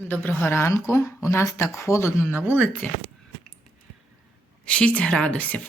Доброго ранку. У нас так холодно на вулиці. 6 градусів.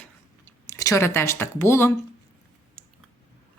Вчора теж так було.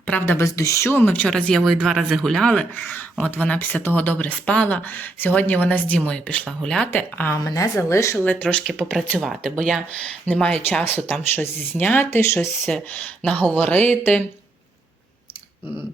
Правда, без дощу. Ми вчора з Євою два рази гуляли. От вона після того добре спала. Сьогодні вона з Дімою пішла гуляти, а мене залишили трошки попрацювати, бо я не маю часу там щось зняти, щось е, наговорити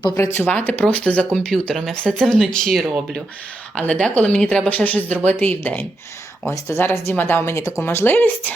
попрацювати просто за комп'ютером. Я все це вночі роблю. Але деколи мені треба ще щось зробити і вдень. Ось то зараз Діма дав мені таку можливість.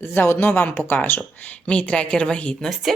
Заодно вам покажу. Мій трекер вагітності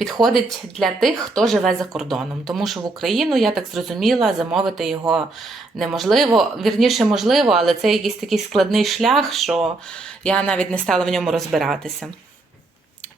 підходить для тих, хто живе за кордоном. Тому що в Україну, я так зрозуміла, замовити його неможливо. Вірніше, можливо, але це якийсь такий складний шлях, що я навіть не стала в ньому розбиратися.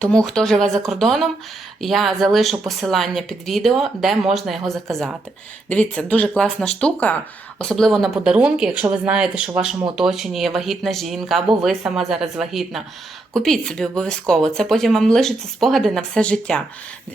Тому, хто живе за кордоном, я залишу посилання під відео, де можна його заказати. Дивіться, дуже класна штука, особливо на подарунки, якщо ви знаєте, що в вашому оточенні є вагітна жінка, або ви сама зараз вагітна. Купіть собі обов'язково. Це потім вам лишиться спогади на все життя.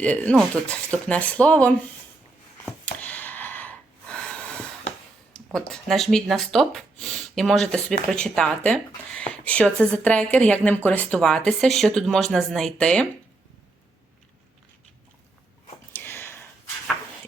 Е, Ну, тут вступне слово. От, нажміть на стоп і можете собі прочитати, що це за трекер, як ним користуватися, що тут можна знайти.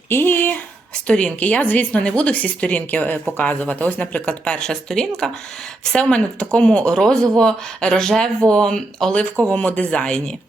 І сторінки. Я, звісно, не буду всі сторінки е, показувати. Ось, наприклад, перша сторінка. Все в мене в такому розово-рожево-оливковому дизайні.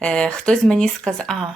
Е, Хтось мені сказав. А,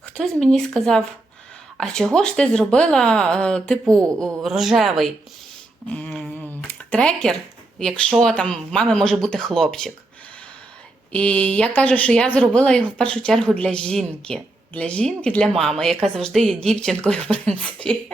хтось мені сказав. А чого ж ти зробила, е, типу, рожевий трекер, якщо там в мами може бути хлопчик? І я кажу, що я зробила його в першу чергу для жінки. Для жінки, для мами, яка завжди є дівчинкою, в принципі.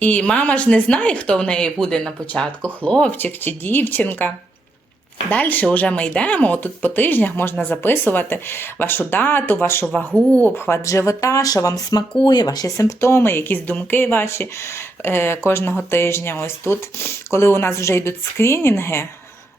І мама ж не знає, хто в неї буде на початку, хлопчик чи дівчинка. Далі вже ми йдемо. Тут по тижнях можна записувати вашу дату, вашу вагу, обхват живота, що вам смакує, ваші симптоми, якісь думки ваші е, кожного тижня. Ось тут, коли у нас вже йдуть скринінги,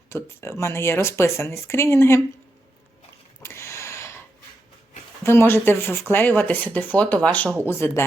тут в мене є розписані скринінги. Ви можете вклеювати сюди фото вашого УЗД.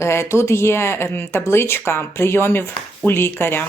Е, Тут є ем, табличка прийомів у лікаря.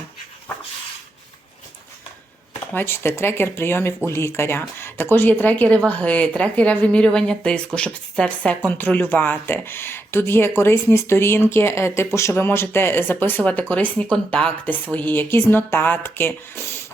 Бачите, трекер прийомів у лікаря. Також є трекери ваги, трекери вимірювання тиску, щоб це все контролювати. Тут є корисні сторінки, е, типу, що ви можете записувати корисні контакти свої, якісь нотатки.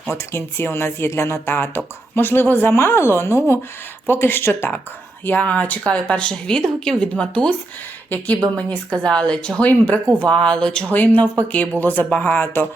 От в кінці у нас є для нотаток. Можливо, замало, ну поки що так. Я чекаю перших відгуків від матусь, які би мені сказали, чого їм бракувало, чого їм навпаки було забагато.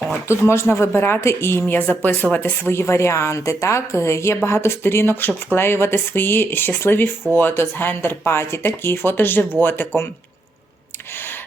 От, тут можна вибирати ім'я, записувати свої варіанти. Так? Е, Є багато сторінок, щоб вклеювати свої щасливі фото з гендер-паті, такі фото з животиком.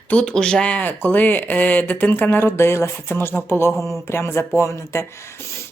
Тут уже, коли е, дитинка народилася, це можна в пологовому прямо заповнити.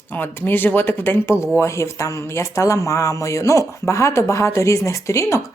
От, мій животик в день пологів, там, я стала мамою. Ну, багато-багато різних сторінок.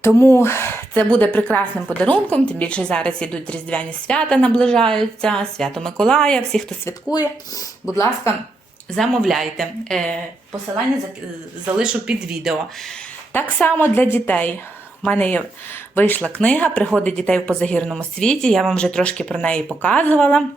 Тому це буде прекрасним подарунком, тим більше зараз ідуть різдвяні свята, наближаються, свято Миколая, всі, хто святкує. Будь ласка, замовляйте. Е, Посилання залишу під відео. Так само для дітей. У мене є, вийшла книга Пригоди дітей в позагірному світі. Я вам вже трошки про неї показувала.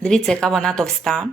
Дивіться, яка вона товста.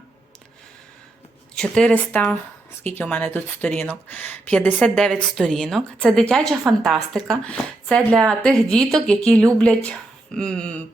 400, скільки у мене тут сторінок? 59 сторінок. Це дитяча фантастика. Це для тих діток, які люблять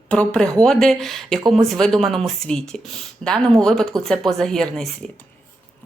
про пригоди в якомусь видуманому світі. В даному випадку це позагірний світ.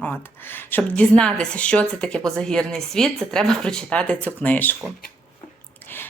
От. Щоб дізнатися, що це таке позагірний світ, це треба прочитати цю книжку.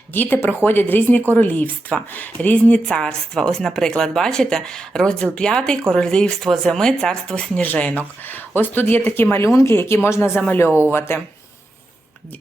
Діти проходять різні королівства, різні царства. Ось, наприклад, бачите, розділ 5 Королівство зими, царство сніжинок. Ось тут є такі малюнки, які можна замальовувати.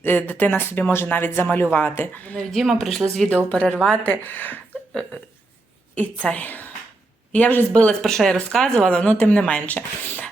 Е, Дитина собі може навіть замалювати. Вони Діма прийшли з відео перервати. е, І цей. Я вже збилась, про що я розказувала, але тим не менше.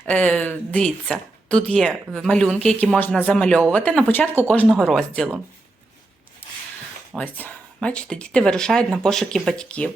Е, дивіться, тут є малюнки, які можна замальовувати на початку кожного розділу. Ось, бачите, діти вирушають на пошуки батьків.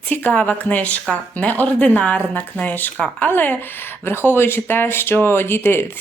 Цікава книжка, неординарна книжка, але враховуючи те, що діти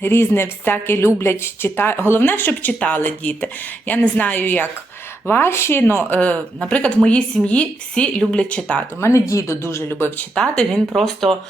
різне всяке люблять читати. Головне, щоб читали діти. Я не знаю, як ваші, але, наприклад, в моїй сім'ї всі люблять читати. У мене дідо дуже любив читати, він просто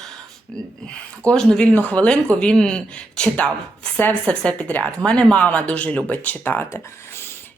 кожну вільну хвилинку він читав все, все, все підряд. У мене мама дуже любить читати.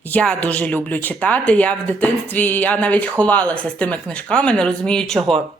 Я дуже люблю читати. Я в дитинстві я навіть ховалася з тими книжками, не розумію чого.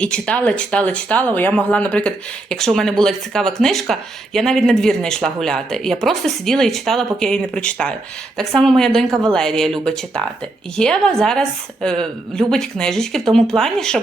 І читала, читала, читала. Я могла, наприклад, якщо в мене була цікава книжка, я навіть на двір не йшла гуляти. Я просто сиділа і читала, поки я її не прочитаю. Так само моя донька Валерія любить читати. Єва зараз е, любить книжечки в тому плані, щоб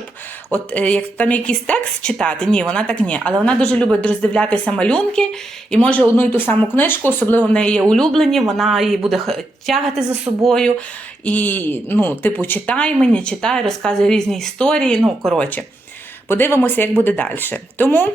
от е, як там якийсь текст читати, ні, вона так ні. Але вона дуже любить роздивлятися малюнки і може одну і ту саму книжку, особливо в неї є улюблені, вона її буде тягати за собою. І, ну, типу, читай мені, читай, розказує різні історії. Ну, коротше, подивимося, як буде далі. Тому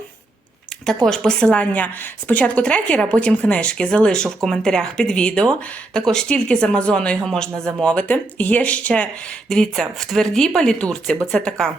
також посилання спочатку трекера, потім книжки залишу в коментарях під відео. Також тільки з Амазону його можна замовити. Є ще, дивіться, в твердій палітурці, бо це така.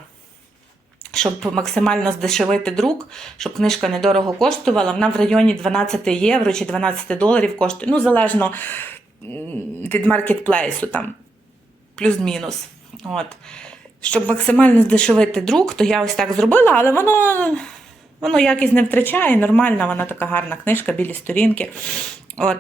Щоб максимально здешевити друк, щоб книжка недорого коштувала, вона в районі 12 євро чи 12 доларів коштує. Ну, залежно від маркетплейсу, там, плюс-мінус. От. Щоб максимально здешевити друк, то я ось так зробила, але воно, воно якість не втрачає, нормальна, вона така гарна книжка, білі сторінки. От.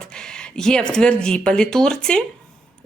Є в твердій палітурці.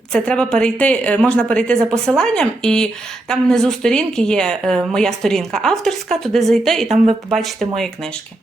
Це треба перейти, е, можна перейти за посиланням, і там внизу сторінки є е, моя сторінка авторська, туди зайти, і там ви побачите мої книжки.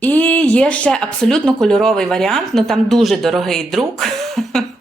І є ще абсолютно кольоровий варіант, ну там дуже дорогий друк.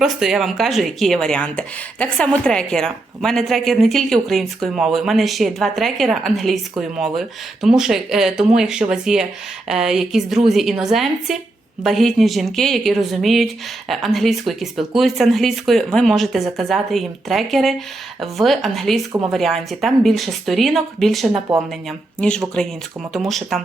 Просто я вам кажу, які є варіанти. Так само трекера. У мене трекер не тільки українською мовою, у мене ще є два трекера англійською мовою. Тому, що, е, тому якщо у вас є е, якісь друзі іноземці, вагітні жінки, які розуміють е, англійську, які спілкуються англійською, ви можете заказати їм трекери в англійському варіанті. Там більше сторінок, більше наповнення, ніж в українському, тому що там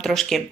трошки.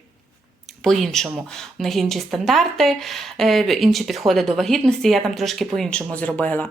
По-іншому. У них інші стандарти, е, інші підходи до вагітності. Я там трошки по-іншому зробила.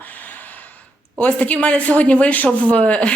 Ось такий в мене сьогодні вийшов е,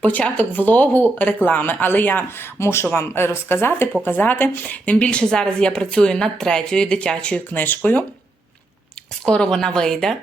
початок влогу реклами, але я мушу вам розказати, показати. Тим більше зараз я працюю над третьою дитячою книжкою. Скоро вона вийде.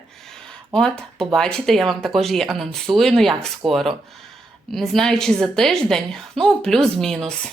От, побачите, я вам також її анонсую. Ну як скоро? Не знаю, чи за тиждень, ну, плюс-мінус.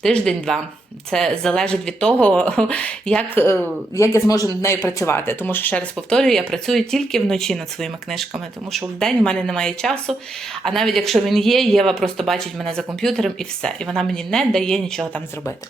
Тиждень-два. Це залежить від того, як, е, як я зможу над нею працювати. Тому що, ще раз повторюю, я працюю тільки вночі над своїми книжками, тому що вдень в мене немає часу. А навіть якщо він є, Єва просто бачить мене за комп'ютером і все. І вона мені не дає нічого там зробити.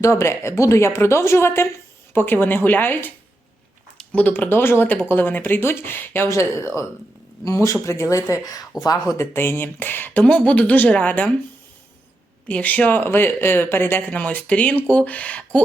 Добре, буду я продовжувати, поки вони гуляють. Буду продовжувати, бо коли вони прийдуть, я вже мушу приділити увагу дитині. Тому буду дуже рада. Якщо ви е, перейдете на мою сторінку,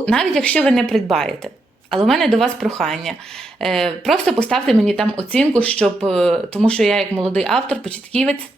навіть якщо ви не придбаєте. Але у мене до вас прохання. Е, Просто поставте мені там оцінку, щоб, е, тому що я, як молодий автор, початківець,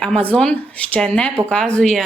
Амазон ще не показує,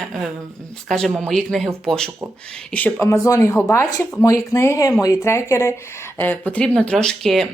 скажімо, мої книги в пошуку. І щоб Амазон його бачив, мої книги, мої трекери, потрібно трошки.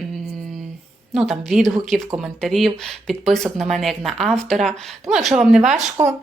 Ну, там, відгуків, коментарів, підписок на мене як на автора. Тому, якщо вам не важко,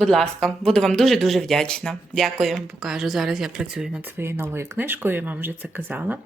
будь ласка, буду вам дуже-дуже вдячна. Дякую. Покажу. Зараз я працюю над своєю новою книжкою, я вам вже це казала.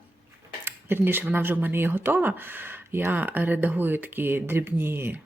Вірніше, вона вже в мене є готова. Я редагую такі дрібні,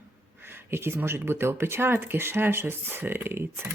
якісь можуть бути опечатки, ще щось. І це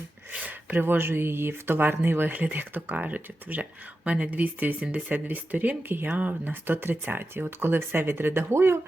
привожу її в товарний вигляд, як то кажуть. От вже у мене 282 сторінки, я на 130. І От коли все відредагую,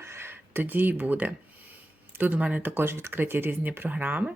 тоді й буде. Тут в мене також відкриті різні програми.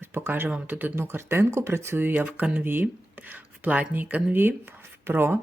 Ось покажу вам тут одну картинку. Працюю я в канві, в платній канві, в Pro,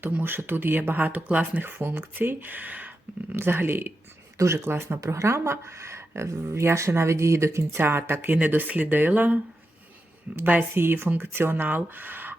тому що тут є багато класних функцій. Взагалі, дуже класна програма. Я ще навіть її до кінця так і не дослідила, весь її функціонал,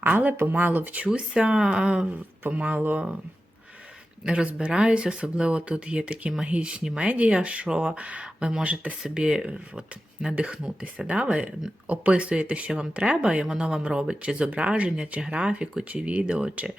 але помало вчуся, помало розбираюсь, особливо тут є такі магічні медіа, що ви можете собі от, надихнутися. Да? Ви описуєте, що вам треба, і воно вам робить чи зображення, чи графіку, чи відео, чи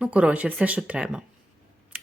ну, коротше, все, що треба.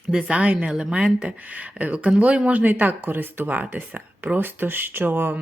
Дизайни, елементи. Е, Канвою можна і так користуватися. Просто що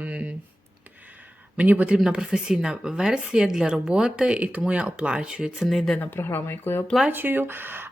Мені потрібна професійна версія для роботи, і тому я оплачую. Це не єдина програма, яку я оплачую.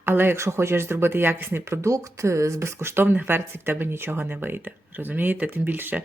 Але якщо хочеш зробити якісний продукт, е, з безкоштовних версій в тебе нічого не вийде. Розумієте? Тим більше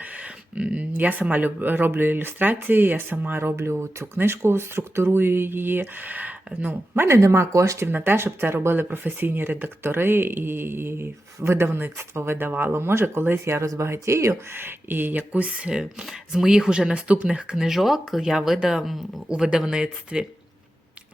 я сама роблю ілюстрації, я сама роблю цю книжку, структурую її. Ну, в мене нема коштів на те, щоб це робили професійні редактори і видавництво видавало. Може, колись я розбагатію і якусь е, з моїх уже наступних книжок я видам у видавництві.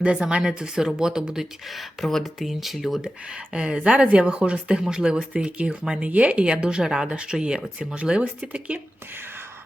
Де за мене цю всю роботу будуть проводити інші люди. Е, Зараз я виходжу з тих можливостей, які в мене є, і я дуже рада, що є оці можливості такі.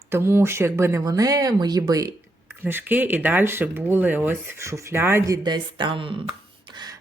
Тому що, якби не вони, мої би книжки і далі були ось в шуфляді, десь там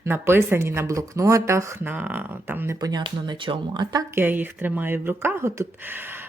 написані на блокнотах, на там непонятно на чому. А так я їх тримаю в руках, отут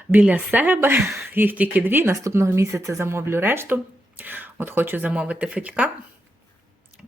біля себе. Їх тільки дві. Наступного місяця замовлю решту. От хочу замовити Федька.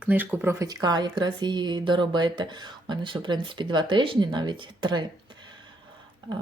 Книжку про Федька, якраз її доробити. У мене ще, в принципі, два тижні, навіть три. Е,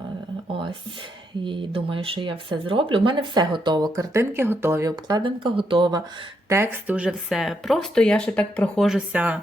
Ось. І думаю, що я все зроблю. У мене все готово. Картинки готові, обкладинка готова, текст вже все. Просто я ще так проходжуся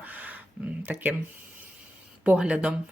м, таким поглядом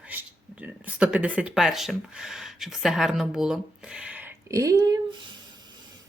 151-м, щоб все гарно було. І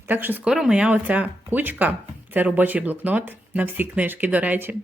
так що скоро моя оця кучка, це робочий блокнот на всі книжки, до речі,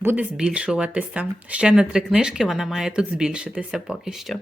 буде збільшуватися. Ще на три книжки вона має тут збільшитися поки що.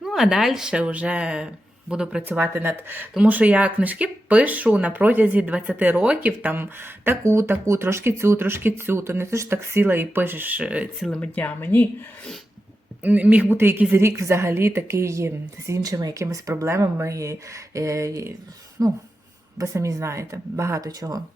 Ну, а далі вже буду працювати над. Тому що я книжки пишу на протязі 20 років, там таку, таку, трошки цю, трошки цю. То не ти ж так сіла і пишеш е, цілими днями. Ні. Міг бути якийсь рік взагалі такий з іншими якимись проблемами. Е, ну, ви самі знаєте, багато чого.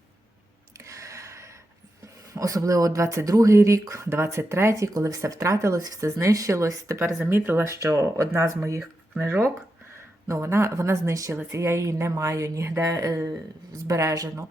Особливо 22-й рік, 23-й, коли все втратилось, все знищилось. Тепер замітила, що одна з моїх книжок, ну, вона, вона знищилася, я її не маю ніде е, збережено.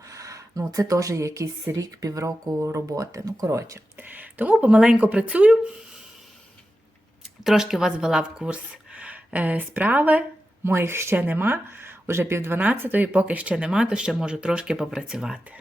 Ну, це теж якийсь рік, півроку роботи. Ну, коротше. Тому помаленьку працюю. Трошки вас ввела в курс е, справи, моїх ще нема. Уже пів дванадцятої, поки ще нема, то ще можу трошки попрацювати.